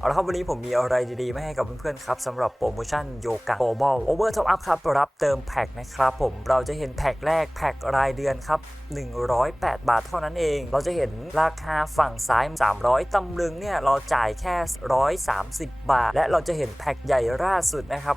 เอาละครับวันนี้ผมมีอะไรดีๆมาให้กับเพื่อนๆครับสำหรับโปรโมชั่นโยกะโ l บอลโอเวอร์ท็อปอัพครับรับเติมแพ็คนะครับผมเราจะเห็นแพ็คแรกแพ็ครายเดือนครับ 108 บาทเท่านั้นเอง เราจะเห็นราคาฝั่งซ้าย 300 ตำลึงเนี่ยเราจ่ายแค่ 130 บาท และเราจะเห็นแพ็คใหญ่ล่าสุดนะครับ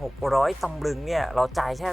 6,600 ตำลึงเนี่ยเราจ่ายแค่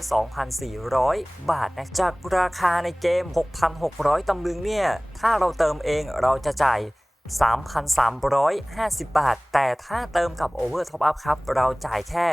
2,400 บาทนะจากราคาในเกม 6,600 ตำลึงเนี่ยถ้าเราเติมเองเราจะจ่าย 3,350 บาท แต่ถ้าเติมกับ Over Top Up ครับ เราจ่ายแค่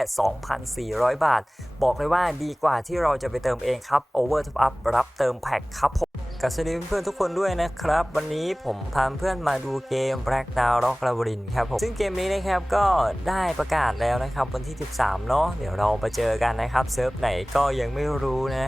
2,400 บาท บอกเลยว่าดีกว่าที่เราจะไปเติมเองครับ Over Top Up รับเติมแพ็คครับผมกับสวัสดีเพื่อนๆทุกคนด้วยนะครับ วันนี้ผมพาเพื่อนมาดูเกม Black Down Rock l a b y r i n t ครับผมซึ่งเกมนี้นะครับก็ได้ประกาศแล้วนะครับวันที่ 13 เนาะเดี๋ยวเราไปเจอกันนะครับเซิร์ฟไหนก็ยังไม่รู้นะ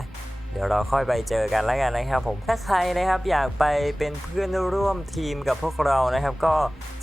ดี๋ยวเราค่อยไปเจอกันแล้วกันนะครับผมถ้าใครนะครับอยากไปเป็นเพื่อนร่วมทีมกับพวกเรานะครับ ก็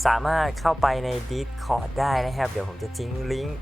สามารถเข้าไปใน Discord ได้นะครับ เดี๋ยวผมจะทิ้งลิงก์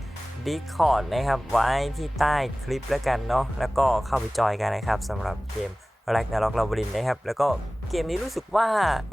Discord นะครับ ไว้ที่ใต้คลิปแล้วกันเนาะแล้วก็เข้าไปจอยกันนะครับสำหรับเกมแร็กนาล็อกลาบรินนะครับ แล้วก็เกมนี้รู้สึกว่า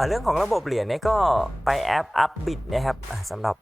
เรื่องของระบบเหรียญเนี่ยก็ไปแอปอัพบิดนะครับสำหรับ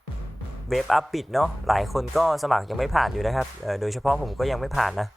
เว็บอัพบิดเนาะหลายคนก็สมัครยังไม่ผ่านอยู่นะครับโดยเฉพาะผมก็ยังไม่ผ่านนะ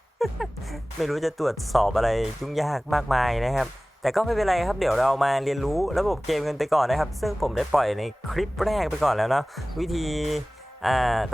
ไม่รู้จะตรวจสอบอะไรยุ่งยากมากมายนะครับ แต่ก็ไม่เป็นไรครับเดี๋ยวเรามาเรียนรู้ระบบเกมกันไปก่อนนะครับ ซึ่งผมได้ปล่อยในคลิปแรกไปก่อนแล้วเนาะวิธี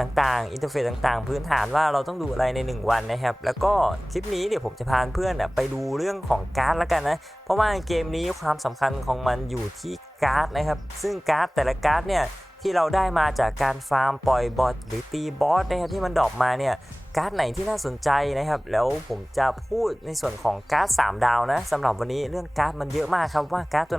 ต่างๆ อินเทอร์เฟซต่างๆ พื้นฐานว่าเราต้องดูอะไรใน 1 วันนะครับ แล้วก็คลิปนี้เดี๋ยวผมจะพาเพื่อนไปดูเรื่องของการ์ดแล้วกันนะ เพราะว่าเกมนี้ความสำคัญของมันอยู่ที่การ์ดนะครับ ซึ่งการ์ดแต่ละการ์ดเนี่ย ที่เราได้มาจากการฟาร์มปล่อยบอทหรือตีบอสนะครับที่มันดรอปมาเนี่ยการ์ดไหนที่น่าสนใจนะครับ แล้วผมจะพูดในส่วนของการ์ด3ดาวนะสำหรับวันนี้เรื่องการ์ดมันเยอะมากครับว่าการ์ดตัว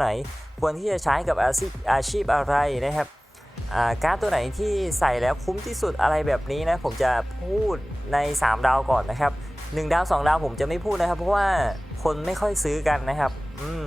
ไหนควรที่จะใช้กับอาชีพอาชีพอะไรนะครับการ์ดตัวไหนที่ใส่แล้วคุ้มที่สุดอะไรแบบนี้นะผมจะพูดใน 3 ดาวก่อนนะครับ1ดาว 2 ดาวผมจะไม่พูดนะครับ เพราะว่าคนไม่ค่อยซื้อกันนะครับ อืม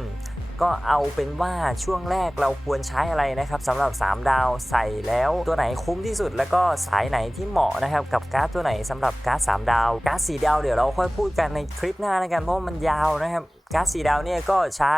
ก็เอาเป็นว่าช่วงแรกเราควรใช้อะไรนะครับสำหรับ 3 ดาวใส่แล้วตัวไหนคุ้มที่สุด แล้วก็สายไหนที่เหมาะนะครับกับการ์ดตัวไหนสำหรับการ์ด3ดาวการ์ด4ดาวเดี๋ยวเราค่อยพูดกันในคลิปหน้าแล้วกันเพราะมันยาวนะครับการ์ด4ดาวเนี่ยก็ใช้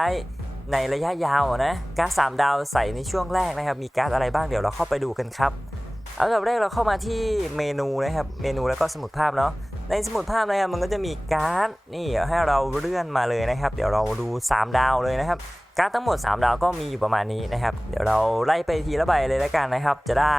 ในระยะยาวนะการ์ด3ดาวใส่ในช่วงแรกนะครับ มีการ์ดอะไรบ้างเดี๋ยวเราเข้าไปดูกันครับเอาดับแรกเราเข้ามาที่เมนูนะครับ เมนูแล้วก็สมุดภาพเนาะ ในสมุดภาพนะครับมันก็จะมีการ์ดนี่ให้เราเลื่อนมาเลยนะครับ เดี๋ยวเราดู 3 ดาวเลยนะครับ การ์ดทั้งหมด 3 ดาวก็มีอยู่ประมาณนี้นะครับ เดี๋ยวเราไล่ไปทีละใบเลยแล้วกันนะครับ จะได้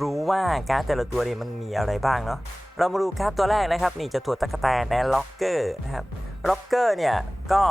รู้ว่าการ์ดแต่ละตัวเนี่ยมันมีอะไรบ้างเนาะเรามาดูการ์ดตัวแรกนะครับ นี่จะตัวตะกแตนและล็อกเกอร์นะครับล็อกเกอร์เนี่ยก็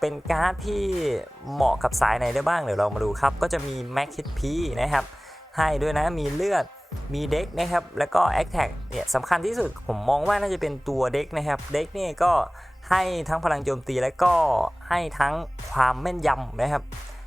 เป็นการ์ดที่เหมาะกับสายไหนได้บ้างเดี๋ยวเรามาดูครับ ก็จะมีแม็กคิดพีนะครับให้ด้วยนะมีเลือด มีเด็กนะครับ แล้วก็แอคแท็กเนี่ยสำคัญที่สุดผมมองว่าน่าจะเป็นตัวเด็กนะครับเด็กนี่ก็ให้ทั้งพลังโจมตีและก็ให้ทั้งความแม่นยำนะครับ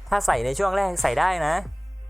ถ้าใส่ในช่วงแรกใส่ได้นะ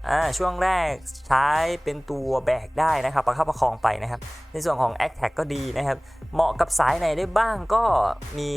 อ่าช่วงแรกใช้เป็นตัวแบกได้นะครับ ประคับประคองไปนะครับ ในส่วนของ a c t a c ก็ดีนะครับ เหมาะกับสายไหนได้บ้างก็มี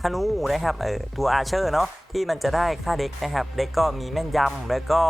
ธนูนะครับเออตัวอาเชอร์เนาะที่มันจะได้ค่าเด็กนะครับ เด็กก็มีแม่นยำแล้วก็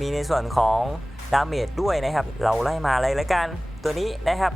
มีในส่วนของ ดาเมจด้วยนะครับ เราไล่มาเลยล้วกันตัวนี้นะครับ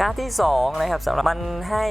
การ์ดที่ 2 นะครับสำหรับมันให้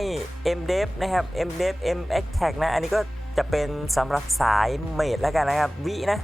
M d e f นะครับ M d e f M a t t a c นะอันนี้ก็จะเป็นสำหรับสายเมดแล้วกันนะครับวินะ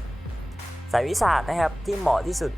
สายวิสาดนะครับที่เหมาะที่สุด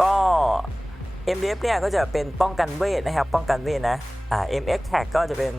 ก็ M d e f เนี่ยก็จะเป็นป้องกันเวทนะครับ ป้องกันเวทนะอ่า M a t t a c ก็จะเป็น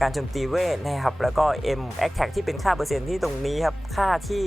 การโจมตีเวทนะครับแล้วก็ M a t t a c ที่เป็นค่าเปอร์เซ็นต์ที่ตรงนี้ครับค่าที่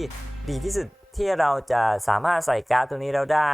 ดีที่สุด ที่เราจะสามารถใส่การ์ดตัวนี้แล้วได้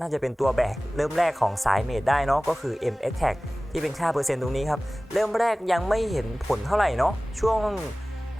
น่าจะเป็นตัวแบกเริ่มแรกของสายเมดได้เนาะก็คือ M a t t a c ที่เป็นค่าเปอร์เซ็นต์ตรงนี้ครับ เริ่มแรกยังไม่เห็นผลเท่าไหร่เนาะช่วง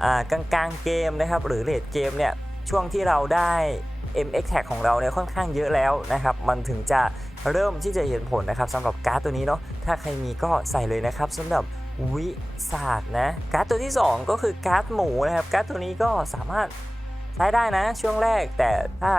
อ่ากลางๆเกมนะครับหรือเลดเกมเนี่ยช่วงที่เราได้ MX Tag ของเราเนี่ยค่อนข้างเยอะแล้วนะครับมันถึงจะเริ่มที่จะเห็นผลนะครับสำหรับการ์ดตัวนี้เนาะถ้าใครมีก็ใส่เลยนะครับสำหรับวิศาสตร์นะการ์ดตัวที่ 2 ก็คือการ์ดหมูนะครับการ์ดตัวนี้ก็สามารถ ใช้ได้นะช่วงแรกแต่ถ้า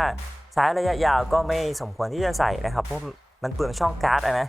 ใช้ระยะยาวก็ไม่สมควรที่จะใส่นะครับเพราะมันเปลืองช่องการ์ดนะ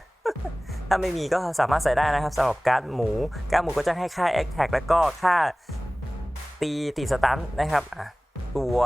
ถ้าไม่มีก็สามารถใส่ได้นะครับสำหรับการ์ดหมูการ์ดหมูก็จะให้ค่า X Tag แล้วก็ค่าตีตีสตันนะครับอะตัว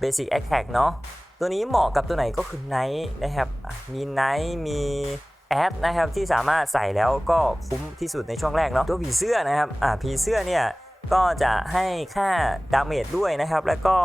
Basic X Tag เนาะตัวนี้เหมาะกับตัวไหนก็คือ Night นะครับมี Night มีแอดนะครับที่สามารถใส่แล้วก็คุ้มที่สุดในช่วงแรกเนาะตัวผีเสื้อนะครับอ่าผีเสื้อเนี่ย ก็จะให้ค่าดาเมจด้วยนะครับ แล้วก็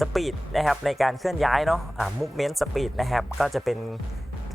สปีดนะครับในการเคลื่อนย้ายเนาะอ่า movement speed นะครับ ก็จะเป็น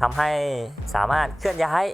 ทำให้สามารถเคลื่อนย้าย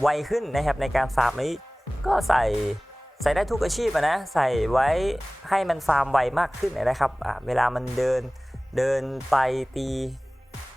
ไวขึ้นนะครับในการฟาร์มนี้ก็ใส่ใส่ได้ทุกอาชีพะนะใส่ไว้ให้มันฟาร์มไวมากขึ้นนะครับเวลามันเดินเดินไปตี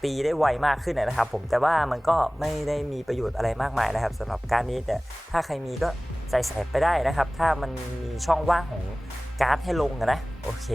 ตีได้ไวมากขึ้นนะครับผมแต่ว่ามันก็ไม่ได้มีประโยชน์อะไรมากมายนะครับสำหรับการนี้แต่ถ้าใครมีก็ ใส่ใส่ไปได้นะครับ ถ้ามันมีช่องว่างของการ์ดให้ลงนะโอเค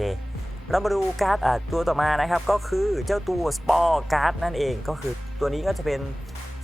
เรามาดูการ์ดตัวต่อมานะครับ ก็คือเจ้าตัวสปอร์การ์ดนั่นเองก็คือตัวนี้ก็จะเป็น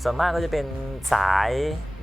ส่วนมากก็จะเป็นสาย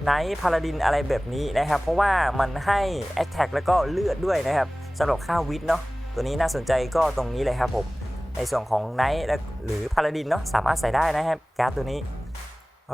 ไนท์พาราดินอะไรแบบนี้นะครับ เพราะว่ามันให้แอ t แทกแล้วก็เลือดด้วยนะครับสำหรับค่าวิทเนาะตัวนี้น่าสนใจก็ตรงนี้เลยครับผมในส่วนของไนท์หรือพาราดินเนาะสามารถใส่ได้นะครับการ์ดตัวนี้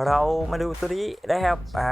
เรามาดูตัวนี้นะครับอ่า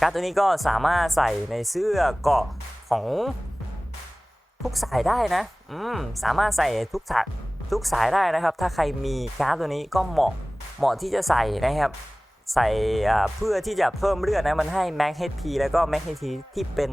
การ์ดตัวนี้ก็สามารถใส่ในเสื้อเกาะของทุกสายได้นะ อืม สามารถใส่ทุกสายทุกสายได้นะครับ ถ้าใครมีการ์ดตัวนี้ก็เหมาะ เหมาะที่จะใส่นะครับ ใส่เพื่อที่จะเพิ่มเลือดนะ มันให้ Max HP แล้วก็ Max HP ที่เป็น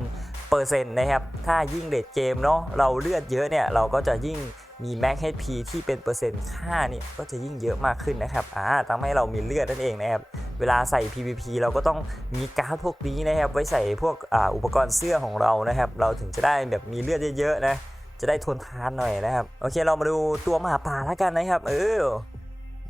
เปอร์เซ็นต์นะครับ ถ้ายิ่งเลดเกมเนาะ เราเลือดเยอะเนี่ย เราก็จะยิ่งมี Max HP ที่เป็นเปอร์เซ็นต์ค่านี่ก็จะยิ่งเยอะมากขึ้นนะครับ อ่าทำให้เรามีเลือดนั่นเองนะครับ เวลาใส่ PVP เราก็ต้องมีการ์ดพวกนี้นะครับไว้ใส่พวกออุปกรณ์เสื้อของเรานะครับ เราถึงจะได้แบบมีเลือดเยอะๆนะจะได้ทนทานหน่อยนะครับ โอเคเรามาดูตัวหมาป่าแล้วกันนะครับ เออ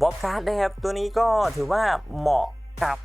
บ๊อบการ์ดนะครับ ตัวนี้ก็ถือว่าเหมาะกับ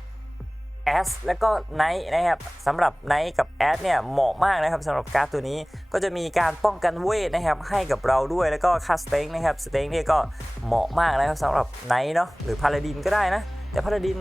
แอสแล้วก็ไนท์นะครับสำหรับไนท์กับแอสเนี่ยเหมาะมากนะครับสำหรับการ์ดตัวนี้ก็จะมีการป้องกันเวทนะครับให้กับเราด้วยแล้วก็ค่าสเต็งนะครับสเต็งเนี่ยก็เหมาะมากนะครับสำหรับไนท์เนาะหรือพาราดินก็ได้นะ แต่พาราดิน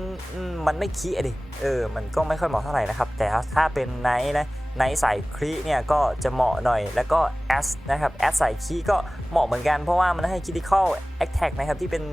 มันไม่คีอะดิเออมันก็ไม่ค่อยเหมาะเท่าไหร่นะครับ แต่ถ้าเป็นไนท์นะไนท์ใส่ครีเนี่ยก็จะเหมาะหน่อย แล้วก็แอสนะครับแอสใส่คีก็เหมาะเหมือนกันเพราะว่ามันให้ critical attack นะครับที่เป็น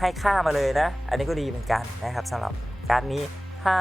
ให้ค่ามาเลยนะ อันนี้ก็ดีเหมือนกันนะครับสำหรับการดนี้ถ้า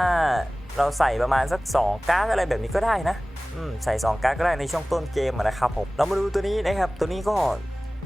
เราใส่ประมาณสัก 2การ์ดอะไรแบบนี้ก็ได้นะใส่ 2 การ์ดก็ได้ในช่วงต้นเกมนะครับผมเรามาดูตัวนี้นะครับตัวนี้ก็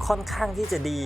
ค่อนข้างที่จะดี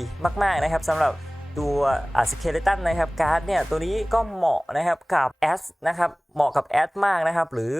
มากๆนะครับสำหรับ ตัวอ่าสเคเลตันนะครับการ์ดเนี่ยตัวนี้ก็เหมาะนะครับกับแอสนะครับเหมาะกับแอสมากนะครับ หรือ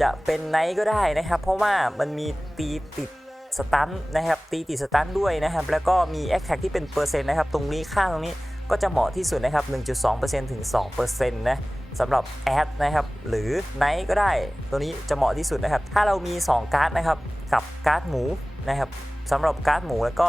จะเป็นไนท์ก็ได้นะครับ เพราะว่ามันมีตีติดสตันนะครับตีติดสตันด้วยนะครับ แล้วก็มีแอคแท็กที่เป็นเปอร์เซ็นต์นะครับ ตรงนี้ค่าตรงนี้ก็จะเหมาะที่สุดนะครับ 1.2%ถึง 2%นะสำหรับแอดนะครับ หรือไนท์ก็ได้ตัวนี้จะเหมาะที่สุดนะครับ ถ้าเรามี 2 การ์ดนะครับ กับการ์ดหมูนะครับสำหรับการ์ดหมูแล้วก็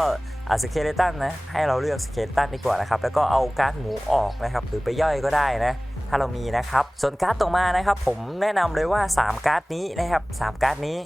สเคเลตันนะให้เราเลือกสเคเลตันดีกว่านะครับแล้วก็เอาการ์ดหมูออกนะครับหรือไปย่อยก็ได้นะถ้าเรามีนะครับส่วนการ์ดต่อมานะครับ ผมแนะนำเลยว่า 3 การ์ดนี้นะครับ3การ์ดนี้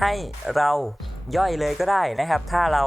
ให้เราย่อยเลยก็ได้นะครับ ถ้าเรา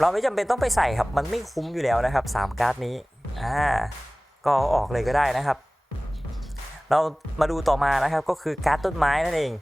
เราไม่จำเป็นต้องไปใส่ครับ มันไม่คุ้มอยู่แล้วนะครับ 3 การ์ดนี้อ่าก็ออกเลยก็ได้นะครับ เรามาดูต่อมานะครับก็คือการ์ดต้นไม้นั่นเอง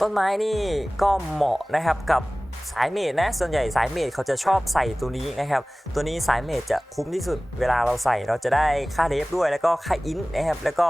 ต้นไม้นี่ก็เหมาะนะครับกับ สายเมดนะส่วนใหญ่สายเมดเขาจะชอบใส่ตัวนี้นะครับตัวนี้สายเมดจะคุ้มที่สุดเวลาเราใส่เราจะได้ค่าเดฟด้วยแล้วก็ค่าอินนะครับแล้วก็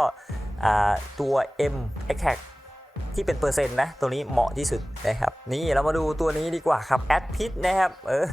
ตัว M a t a c ที่เป็นเปอร์เซ็นต์นะตัวนี้เหมาะที่สุดนะครับนี่เรามาดูตัวนี้ดีกว่าครับแอดพิ t นะครับเออ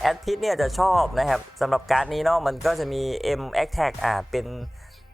แอดพิ t เนี่ยจะชอบนะครับสำหรับการ์ดนี้เนาะมันก็จะมี M a t t a c อ่าเป็น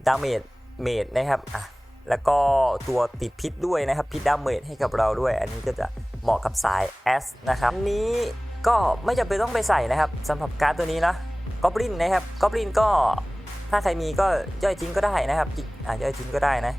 ดาเมจเมดนะครับอะแล้วก็ตัวติดพิษด้วยนะครับพิษดาเมจให้กับเราด้วย อันนี้ก็จะ เหมาะกับสาย S นะครับอันนี้ก็ไม่จำเป็นต้องไปใส่นะครับสำหรับการ์ดตัวนี้นะกอบลินนะครับกอบลินก็ถ้าใครมีก็ย่อยทิ้งก็ได้นะครับอ่าย่อยทิ้งก็ได้นะ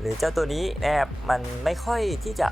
หรือเจ้าตัวนี้นะครับมันไม่ค่อยที่จะ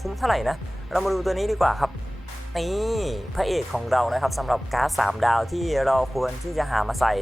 คุ้มเท่าไหร่นะ เรามาดูตัวนี้ดีกว่าครับนี่พระเอกของเรานะครับสำหรับการ์ด3ดาวที่เราควรที่จะหามาใส่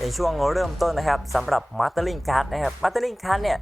ในช่วงเริ่มต้นนะครับสำหรับมาสเตอร์ลิงการ์ดนะครับมาสเตอร์ลิงการ์ดเนี่ย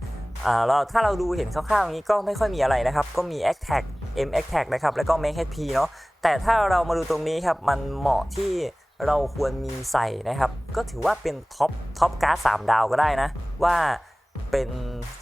เราถ้าเราดูเห็นคร่าวๆอย่างนี้ก็ไม่ค่อยมีอะไรนะครับ ก็มี a t t a c M a t t a c นะครับแล้วก็ Make HP เนาะแต่ถ้าเรามาดูตรงนี้ครับมันเหมาะที่เราควรมีใส่นะครับ ก็ถือว่าเป็นท็อปท็อปการ์ด3ดาวก็ได้นะ ว่าเป็น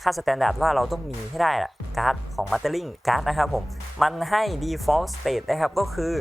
ค่าสแตนดาร์ดว่าเราต้องมีให้ได้ละการ์ดของ m a t e r i n g การ์ดนะครับผมมันให้ default state นะครับก็คือ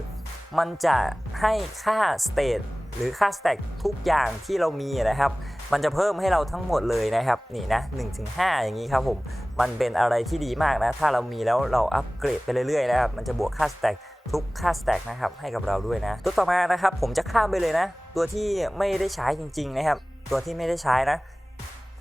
มันจะให้ค่า state หรือค่า stack ทุกอย่างที่เรามีนะครับ มันจะเพิ่มให้เราทั้งหมดเลยนะครับนี่นะ1-5 อย่างนี้ครับผม มันเป็นอะไรที่ดีมากนะ ถ้าเรามีแล้วเราอัปเกรดไปเรื่อยๆนะครับมันจะบวกค่า stack ทุกค่า stack นะครับให้กับเราด้วยนะ ตัวต่อมานะครับผมจะข้ามไปเลยนะ ตัวที่ไม่ได้ใช้จริง ๆ นะครับ ตัวที่ไม่ได้ใช้นะ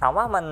ถามว่ามัน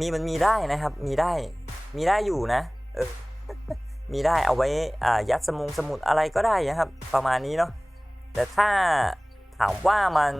มีมันมีได้นะครับ มีได้มีได้อยู่นะเออมีได้เอาไว้อ่ายัดสมุงสมุดอะไรก็ได้นะครับ ประมาณนี้เนาะ แต่ถ้าถามว่ามัน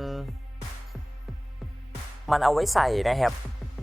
มันเอาไว้ใส่นะครับ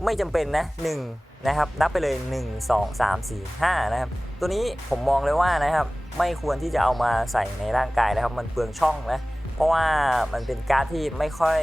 ไม่จำเป็นนะ1นะครับ นับไปเลย 1 2 3 4 5 นะครับ ตัวนี้ผมมองเลยว่านะครับ ไม่ควรที่จะเอามาใส่ในร่างกายนะครับ มันเปลืองช่องนะ เพราะว่ามันเป็นการ์ดที่ไม่ค่อย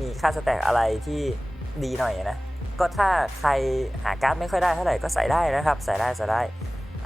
มีค่าสแต็กอะไรที่ดีหน่อยนะ ก็ถ้าใครหาการ์ดไม่ค่อยได้เท่าไหร่ก็ใส่ได้นะครับ ใส่ได้ใส่ได้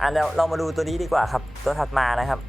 อะเราเรามาดูตัวนี้ดีกว่าครับ ตัวถัดมานะครับ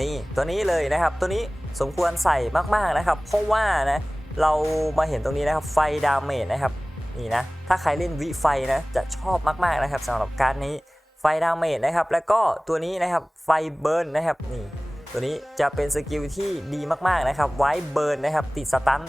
นี่ตัวนี้เลยนะครับตัวนี้สมควรใส่มากๆนะครับ เพราะว่านะเรามาเห็นตรงนี้นะครับไฟดาเมจนะครับนี่นะถ้าใครเล่นวิไฟนะจะชอบมากๆนะครับสำหรับการนี้ไฟดาเมจนะครับ แล้วก็ตัวนี้นะครับไฟเบิร์นนะครับนี่ตัวนี้จะเป็นสกิลที่ดีมากๆนะครับ ไว้เบิร์นนะครับติดสตัน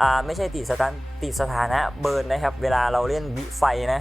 อ่าไม่ใช่ติดสตันติดสถานะเบิร์นนะครับ เวลาเราเล่นวิไฟนะ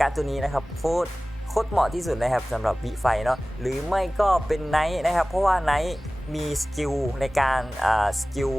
การตัวนี้นะครับโคตร คตรเหมาะที่สุดนะครับสำหรับวิไฟเนาะหรือไม่ก็เป็นไนท์นะครับ เพราะว่าไนท์มีสกิลในการอ่าสกิล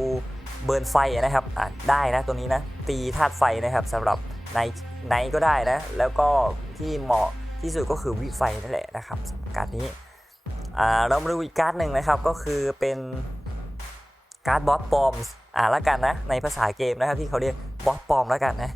เบิร์นไฟนะครับอะได้นะตัวนี้นะตีธาตุไฟนะครับสำหรับไนท์ไนท์ก็ได้นะแล้วก็ที่เหมาะที่สุดก็คือวิไฟนั่นแหละนะครับสำหรับการนี้อ่าเรามาดูอีกการ์ดหนึ่งนะครับก็คือเป็นการ์ดบอสปอมอ่าละกันนะในภาษาเกมนะครับที่เขาเรียกบอสปอมแล้วกันนะ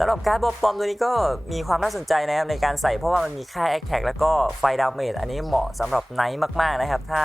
สำหรับการ์ดบอสปอมตัวนี้ก็มีความน่าสนใจนะครับในการใส่เพราะว่ามันมีค่าแอคแท็กแล้วก็ไฟดาเมจอันนี้เหมาะสำหรับไนท์มากๆนะครับ ถ้า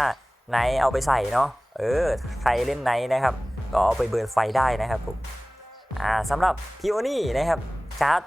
ไนท์เอาไปใส่เนาะเออใครเล่นไนท์นะครับ ก็เอาไปเบิร์นไฟได้นะครับผมอ่าสำหรับพิโอนี่นะครับการ์ด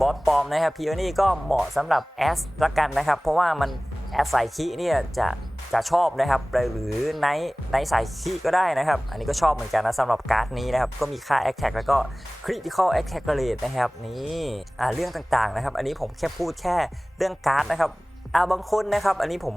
บอสปอมนะครับพิโอนี่ก็เหมาะสำหรับแอสละกันนะครับ เพราะว่ามันแอสสายคีเนี่ยจะ จะชอบนะครับหรือไนท์ไนท์สายคีก็ได้นะครับ อันนี้ก็ชอบเหมือนกันนะสำหรับการ์ดนี้นะครับ ก็มีค่าแอคแท็กแล้วก็ critical attack rate นะครับนี่อ่าเรื่องต่างๆนะครับ อันนี้ผมแค่พูดแค่เรื่องการ์ดนะครับอ่าบางคนนะครับ อันนี้ผม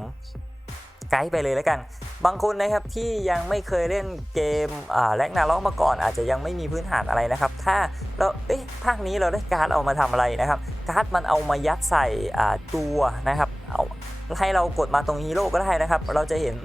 ไกด์ไปเลยแล้วกัน บางคนนะครับที่ยังไม่เคยเล่นเกมอ่าแลกนาล็อกมาก่อน อาจจะยังไม่มีพื้นฐานอะไรนะครับ ถ้าเราเอ๊ะภาคนี้เราได้การ์ดเอามาทำอะไรนะครับ การ์ดมันเอามายัดใส่อ่าตัวนะครับ เอา ให้เรากดมาตรงฮีโร่ก็ได้นะครับ เราจะเห็น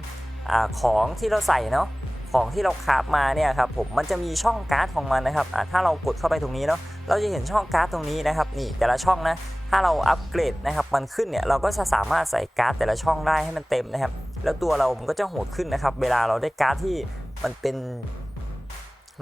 อของที่เราใส่เนาะของที่เราคราฟมาเนี่ยครับผมมันจะมีช่องการ์ดของมันนะครับถ้าเรากดเข้าไปตรงนี้เนาะเราจะเห็นช่องการ์ดตรงนี้นะครับนี่แต่ละช่องนะถ้าเราอัปเกรดนะครับมันขึ้นเนี่ยเราก็จะสามารถใส่การ์ดแต่ละช่องได้ให้มันเต็มนะครับ แล้วตัวเรามันก็จะโหดขึ้นนะครับ เวลาเราได้การ์ดที่มันเป็น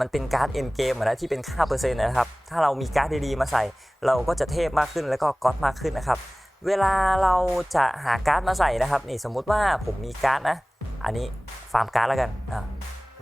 มันเป็นการ์ดเอ็นเกมนะที่เป็นค่าเปอร์เซ็นต์นะครับ ถ้าเรามีการ์ดดีๆมาใส่ เราก็จะเทพมากขึ้นแล้วก็ก๊อตมากขึ้นนะครับ เวลาเราจะหาการ์ดมาใส่นะครับนี่สมมุติว่าผมมีการ์ดนะ อันนี้ฟาร์มการ์ดแล้วกันอะ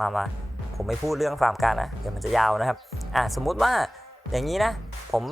มามาผมไม่พูดเรื่องฟาร์มการ์ดนะเดี๋ยวมันจะยาวนะครับอะสมมุติว่าอย่างนี้นะผม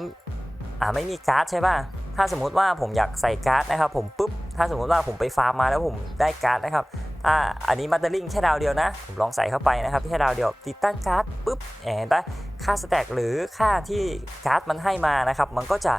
อ่าไม่มีการ์ดใช่ป่ะถ้าสมมุติว่าผมอยากใส่การ์ดนะครับ ผมปุ๊บถ้าสมมุติว่าผมไปฟาร์มมาแล้วผมได้การ์ดนะครับอ่าอันนี้มัตเตอร์ลิงแค่ดาวเดียวนะ ผมลองใส่เข้าไปนะครับแค่ดาวเดียวติดตั้งการ์ดปุ๊บเห็นปะค่าสแต็กหรือค่าที่การ์ดมันให้มานะครับ มันก็จะ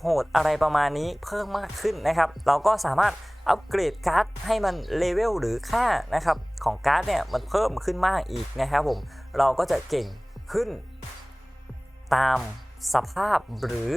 โหดๆอะไรประมาณนี้เพิ่มมากขึ้นนะครับ เราก็สามารถอัปเกรดการ์ดให้มันเลเวลหรือค่านะครับของการ์ดเนี่ยมันเพิ่มขึ้นมากอีกนะครับผมเราก็จะเก่งขึ้นตามสภาพหรือ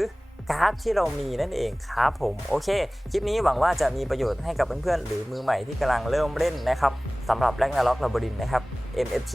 การ์ดที่เรามีนั่นเองครับผมโอเค คลิปนี้หวังว่าจะมีประโยชน์ให้กับเพื่อนๆ หรือมือใหม่ที่กำลังเริ่มเล่นนะครับสำหรับแรงนาล็อกลาบรินนะครับ MFT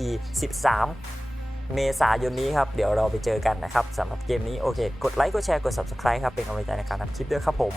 13 เมษายนนี้ครับเดี๋ยวเราไปเจอกันนะครับสำหรับเกมนี้โอเค กดไลค์กดแชร์กด Subscribe ครับเป็นกำลังใจในการทำคลิปด้วยครับผม